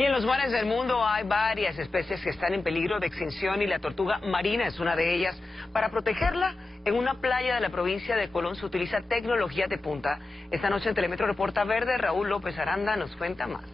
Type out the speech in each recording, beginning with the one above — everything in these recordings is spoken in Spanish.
Y en los mares del mundo hay varias especies que están en peligro de extinción y la tortuga marina es una de ellas. Para protegerla, en una playa de la provincia de Colón se utiliza tecnología de punta. Esta noche en Telemetro Reporta Verde, Raúl López Aranda nos cuenta más.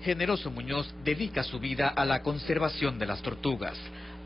Generoso Muñoz dedica su vida a la conservación de las tortugas.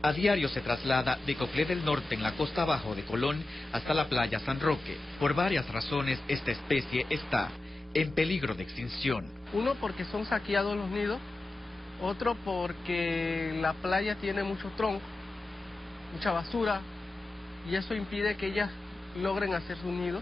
A diario se traslada de Coclé del Norte en la costa abajo de Colón hasta la playa San Roque. Por varias razones esta especie está en peligro de extinción. Uno porque son saqueados los nidos, otro porque la playa tiene mucho tronco, mucha basura, y eso impide que ellas logren hacer su nido.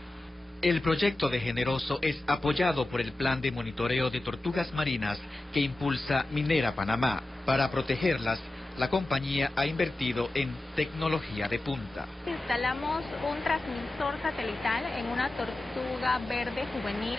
El proyecto de Generoso es apoyado por el Plan de Monitoreo de Tortugas Marinas que impulsa Minera Panamá. Para protegerlas, la compañía ha invertido en tecnología de punta. Instalamos un transmisor satelital en una tortuga verde juvenil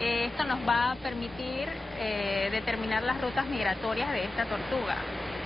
esto nos va a permitir eh, determinar las rutas migratorias de esta tortuga.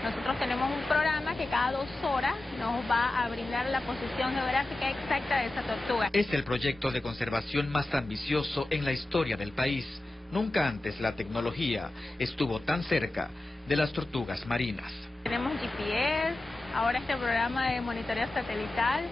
Nosotros tenemos un programa que cada dos horas nos va a brindar la posición geográfica exacta de esta tortuga. Es el proyecto de conservación más ambicioso en la historia del país. Nunca antes la tecnología estuvo tan cerca de las tortugas marinas. Tenemos GPS, ahora este programa de monitoreo satelital,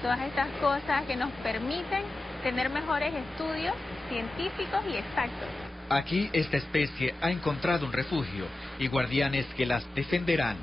todas estas cosas que nos permiten tener mejores estudios científicos y exactos. Aquí esta especie ha encontrado un refugio y guardianes que las defenderán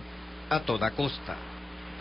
a toda costa.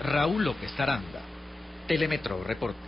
Raúl López Aranda, Telemetro reporta.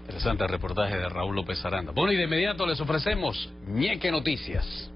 Interesante reportaje de Raúl López Aranda. Bueno, y de inmediato les ofrecemos Ñeque Noticias.